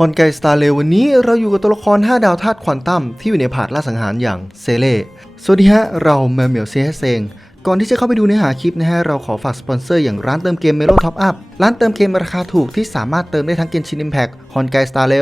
ฮอนไกสตาร์เลวันนี้เราอยู่กับตัวละคร 5 ดาวธาตุควอนตัมที่อยู่ในผาดล่าสังหารอย่างเซเล่ สวัสดีฮะ เราแมวเหมียวเซฮเซง ก่อนที่จะเข้าไปดูเนื้อหาคลิปนะฮะเราขอฝากสปอนเซอร์อย่างร้านเติมเกมเมโลท็อปอัพร้านเติมเกมราคาถูกที่สามารถเติมได้ทั้งเกมชินอิมแพคฮอนไกสตาร์เล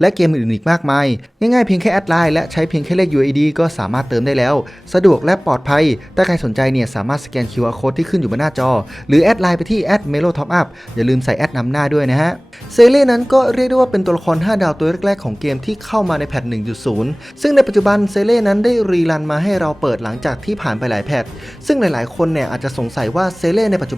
และเกมอื่นๆอีกมากมาย ง่ายๆเพียงแค่แอดไลน์และใช้เพียงแค่เลข UID ก็สามารถเติมได้แล้ว สะดวกและปลอดภัย ถ้าใครสนใจเนี่ยสามารถสแกน QR Code ที่ขึ้นอยู่บนหน้าจอ หรือแอดไลน์ไปที่แอดเมโลท็อปอัพอย่าลืมใส่แอดนำหน้าด้วยนะฮะเซเล่นั้นก็เรียกได้ว่าเป็นตัวละคร 5 ดาวตัวแรกๆของเกมที่เข้ามาในแพท1.0 ซึ่งในปัจจุบันเซเล่นั้นได้รีรันมาให้เราเปิดหลังจากที่ผ่านไปหลายแพทซึ่งหลายๆ คนเนี่ยอาจจะสงสัยว่าเซเล่ในปัจจุ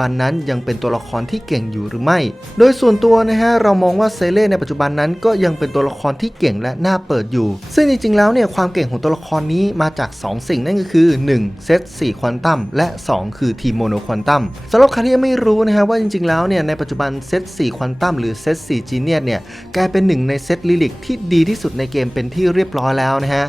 บันนั้นยังเป็นตัวละครที่เก่งอยู่หรือไม่ โดยส่วนตัวนะฮะเรามองว่าเซเล่ในปัจจุบันนั้นก็ยังเป็นตัวละครที่เก่งและน่าเปิดอยู่ ซึ่งจริงๆ แล้วเนี่ยความเก่งของตัวละครนี้มาจาก 2 สิ่งนั่นก็คือ 1. เซต4ควอนตัมและ 2 คือทีโมโนควอนตัมสำหรับใครที่ยังไม่รู้นะฮะว่าจริงๆ แล้วเนี่ยในปัจจุบันเซต4ควอนตัมหรือเซต4จีเนียเนี่ยกลายเป็นหนึ่งในเซตลิลิกที่ดีที่สุดในเกมเป็นที่เรียบร้อยแล้วนะฮะ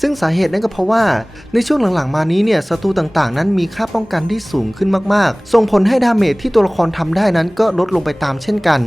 ซึ่งสาเหตุนั้นก็เพราะว่าในช่วงหลังๆ มานี้เนี่ยศัตรูต่างๆ นั้นมีค่าป้องกันที่สูงขึ้นมากๆ ส่งผลให้ดาเมจที่ตัวละครทำได้นั้นก็ลดลงไปตามเช่นกัน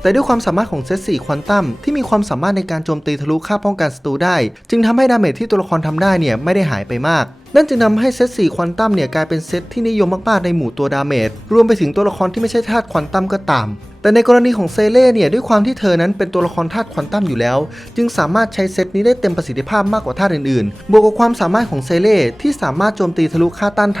แต่ด้วยความสามารถของเซตสี่ควอนตัมที่มีความสามารถในการโจมตีทะลุค่าป้องกันศัตรูได้ จึงทำให้ดาเมจที่ตัวละครทำได้เนี่ยไม่ได้หายไปมากนั่นจึงนำให้เซตสี่ควอนตัมเนี่ยกลายเป็นเซตที่นิยมมากๆในหมู่ตัวดาเมจรวมไปถึงตัวละครที่ไม่ใช่ธาตุควอนตัมก็ตาม แต่ในกรณีของเซเล่เนี่ยด้วยความที่เธอนั้นเป็นตัวละครธาตุควอนตัมอยู่แล้ว จึงสามารถใช้เซตนี้ได้เต็มประสิทธิภาพมากกว่าธาตุอื่นๆ บวกกับความสามารถของเซเล่ที่สามารถโจมตีทะลุค่าต้านท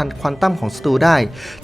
านควอนตัมของศัตรูได้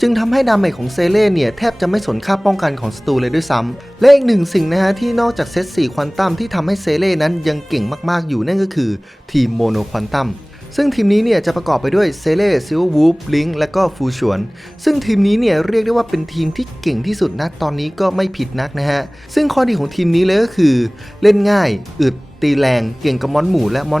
จึงทำให้ดาเมจของเซเล่เนี่ยแทบจะไม่สนค่าป้องกันของศัตรูเลยด้วยซ้ำและอีกหนึ่งสิ่งนะฮะที่นอกจากเซต4ควอนตัมที่ทำให้เซเล่นั้นยังเก่งมากๆอยู่นั่นก็คือทีมโมโนควอนตัม ซึ่งทีมนี้เนี่ยจะประกอบไปด้วยเซเล่ซิลวูฟลิงและก็ฟูชวน ซึ่งทีมนี้เนี่ยเรียกได้ว่าเป็นทีมที่เก่งที่สุดนะตอนนี้ก็ไม่ผิดนักนะฮะ ซึ่งข้อดีของทีมนี้เลยก็คือ เล่นง่าย อึดตีแรง เก่งกับมอนหมู่และมอ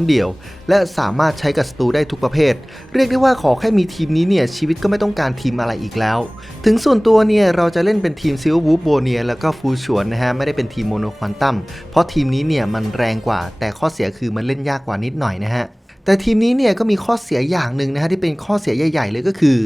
นเดี่ยว และสามารถใช้กับศัตรูได้ทุกประเภท เรียกได้ว่าขอแค่มีทีมนี้เนี่ยชีวิตก็ไม่ต้องการทีมอะไรอีกแล้ว ถึงส่วนตัวเนี่ยเราจะเล่นเป็นทีมซิลวูฟโบเนียแล้วก็ฟูชวนนะฮะไม่ได้เป็นทีมโมโนควอนตัมเพราะทีมนี้เนี่ยมันแรงกว่า แต่ข้อเสียคือมันเล่นยากกว่านิดหน่อยนะฮะ แต่ทีมนี้เนี่ยก็มีข้อเสียอย่างหนึ่งนะฮะที่เป็นข้อเสียใหญ่ ๆ เลยก็คือ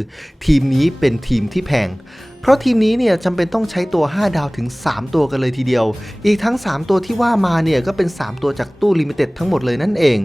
ทีมนี้เป็นทีมที่แพง เพราะทีมนี้เนี่ยจำเป็นต้องใช้ตัว 5 ดาวถึง 3 ตัวกันเลยทีเดียว อีกทั้ง 3 ตัวที่ว่ามาเนี่ยก็เป็น 3 ตัวจากตู้ลิมิเต็ดทั้งหมดเลยนั่นเอง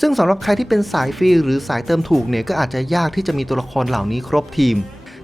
ซึ่งสำหรับใครที่เป็นสายฟรีหรือสายเติมถูกเนี่ยก็อาจจะยากที่จะมีตัวละครเหล่านี้ครบทีม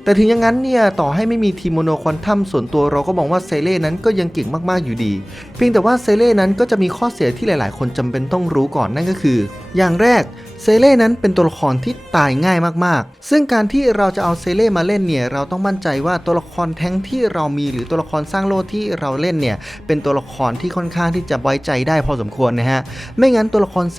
แต่ถึงอย่างนั้นเนี่ยต่อให้ไม่มีทีมโมโนควอนตัมส่วนตัวเราก็มองว่าเซเล่นั้นก็ยังเก่งมากๆอยู่ดี เพียงแต่ว่าเซเล่นั้นก็จะมีข้อเสียที่หลาย ๆ คนจำเป็นต้องรู้ก่อนนั่นก็คือ อย่างแรกเซเล่นั้นเป็นตัวละครที่ตายง่ายมากๆ ซึ่งการที่เราจะเอาเซเล่มาเล่นเนี่ยเราต้องมั่นใจว่าตัวละครแท้งที่เรามีหรือตัวละครสร้างโลกที่เราเล่นเนี่ยเป็นตัวละครที่ค่อนข้างที่จะไว้ใจได้พอสมควรนะฮะไม่งั้นตัวละครเซ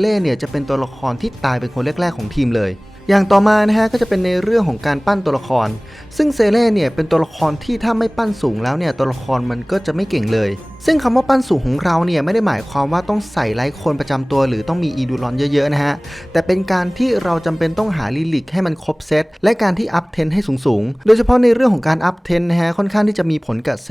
เล่เนี่ยจะเป็นตัวละครที่ตายเป็นคนแรก ๆ ของทีมเลย อย่างต่อมานะฮะก็จะเป็นในเรื่องของการปั้นตัวละคร ซึ่งเซเล่เนี่ยเป็นตัวละครที่ถ้าไม่ปั้นสูงแล้วเนี่ยตัวละครมันก็จะไม่เก่งเลย ซึ่งคำว่าปั้นสูงของเราเนี่ยไม่ได้หมายความว่าต้องใส่ไลค์คนประจำตัว หรือต้องมีอีดูรอนเยอะๆนะฮะ แต่เป็นการที่เราจำเป็นต้องหาลิลิกให้มันครบเซตและการที่อัพเทนให้สูงๆ โดยเฉพาะในเรื่องของการอัพเทนนะฮะค่อนข้างที่จะมีผลกับเซ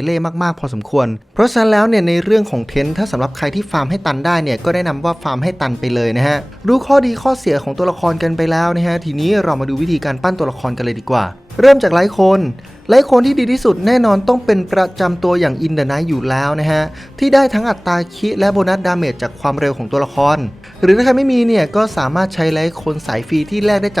เล่มากๆ พอสมควร เพราะฉะนั้นแล้วเนี่ยในเรื่องของเทนถ้าสำหรับใครที่ฟาร์มให้ตันได้เนี่ยก็แนะนำว่าฟาร์มให้ตันไปเลยนะฮะรู้ข้อดีข้อเสียของตัวละครกันไปแล้วนะฮะทีนี้เรามาดูวิธีการปั้นตัวละครกันเลยดีกว่า เริ่มจากไลค์คน ไลค์คนที่ดีที่สุดแน่นอนต้องเป็นประจำตัวอย่างอินเด e ไนอยู่แล้วนะฮะ ที่ได้ทั้งอัตราคิและโบนัสดาเมจจากความเร็วของตัวละคร หรือถ้าใครไม่มีเนี่ย ก็สามารถใช้ไลค์คนสายฟรีที่แลกได้จ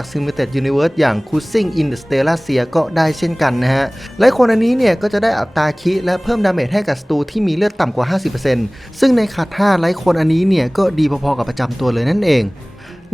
าก Simulated Universe อย่าง Cruising in the Stellar s e a ก็ได้เช่นกันนะฮะไลค์คนอันนี้เนี่ย ก็จะได้อัตราคิและเพิ่มดาเมจให้กับศัตรูที่มีเลือดต่ำกว่า 50%ซึ่งในขาด5ไลค์คนอันนี้เนี่ยก็ดีพอๆกับประจำตัวเลยนั่นเอง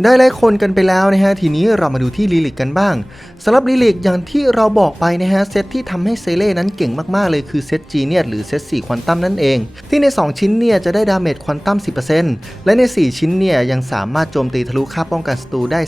ได้ไล่คนกันไปแล้วนะฮะ ทีนี้เรามาดูที่ลิลิกกันบ้างสำหรับลิลิกอย่างที่เราบอกไปนะฮะ เซตที่ทำให้เซเล่นั้นเก่งมากๆเลยคือเซตจีเนียหรือเซต4ควอนตัมนั่นเอง ที่ใน 2 ชิ้นเนี่ยจะได้ดาเมจควอนตัม 10%และใน 4 ชิ้นเนี่ยยังสามารถโจมตีทะลุค่าป้องกันศัตรูได้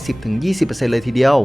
10-20%เลยทีเดียว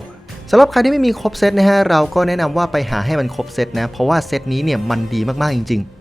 สำหรับใครที่ไม่มีครบเซตนะฮะเราก็แนะนำว่าไปหาให้มันครบเซตนะเพราะว่าเซตนี้เนี่ยมันดีมากๆจริง ๆ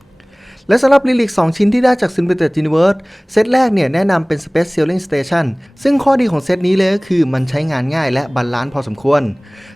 และสำหรับลิลิก2 ชิ้นที่ได้จาก Simulated Universe เซตแรกเนี่ยแนะนำเป็น Space Sailing Station ซึ่งข้อดีของเซตนี้เลยก็คือมันใช้งานง่ายและบาลานซ์พอสมควร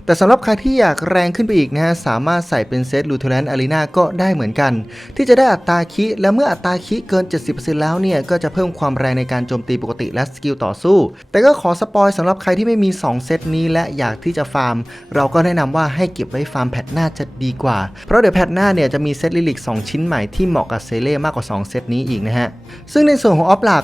แต่สำหรับใครที่อยากแรงขึ้นไปอีกนะฮะสามารถใส่เป็นเซต l u t e r a n Arena ก็ได้เหมือนกัน ที่จะได้อัตราคิ และเมื่ออัตราคิเกิน 70%แล้วเนี่ยก็จะเพิ่มความแรงในการโจมตีปกติและสกิลต่อสู้ แต่ก็ขอสปอยสำหรับใครที่ไม่มี 2 เซตนี้และอยากที่จะฟาร์ม เราก็แนะนำว่าให้เก็บไว้ฟาร์มแพทหน้าจะดีกว่า เพราะเดี๋ยวแพทหน้าเนี่ยจะมีเซตลิลิก2 ชิ้นใหม่ที่เหมาะกับเซเล่มากกว่า 2 เซตนี้อีกนะฮะ ซึ่งในส่วนของออฟหลัก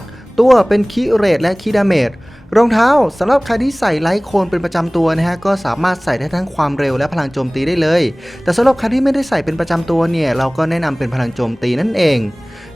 ตัวเป็นคีเรทและคีดาเมจรองเท้าสำหรับใครที่ใส่ไลท์โคนเป็นประจำตัวนะฮะก็สามารถใส่ได้ทั้งความเร็วและพลังโจมตีได้เลย แต่สำหรับใครที่ไม่ได้ใส่เป็นประจำตัวเนี่ยเราก็แนะนำเป็นพลังโจมตีนั่นเอง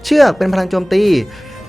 เชือกเป็นพลังโจมตี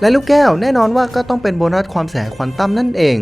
และลูกแก้วแน่นอนว่าก็ต้องเป็นโบนัสความแสงควอนตัมนั่นเอง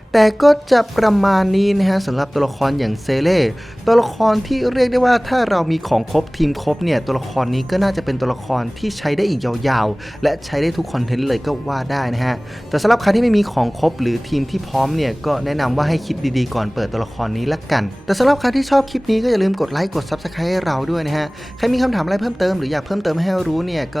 แต่ก็จะประมาณนี้นะฮะสำหรับตัวละครอย่างเซเล่ตัวละครที่เรียกได้ว่าถ้าเรามีของครบทีมครบเนี่ยตัวละครนี้ก็น่าจะเป็นตัวละครที่ใช้ได้อีกยาวๆ และใช้ได้ทุกคอนเทนต์เลยก็ว่าได้นะฮะแต่สำหรับใครที่ไม่มีของครบหรือทีมที่พร้อมเนี่ยก็แนะนำว่าให้คิดดีๆ ก่อนเปิดตัวละครนี้ละกัน แต่สำหรับใครที่ชอบคลิปนี้ก็อย่าลืมกดไลค์กด Subscribe ให้เราด้วยนะฮะใครมีคำถามอะไรเพิ่มเติมหรืออยากเพิ่มเติมให้รู้เนี่ยก็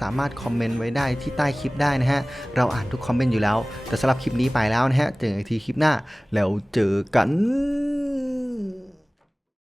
สามารถคอมเมนต์ไว้ได้ที่ใต้คลิปได้นะฮะเราอ่านทุกคอมเมนต์อยู่แล้ว แต่สำหรับคลิปนี้ไปแล้วนะฮะเจอกันอีกทีคลิปหน้า แล้วเจอกัน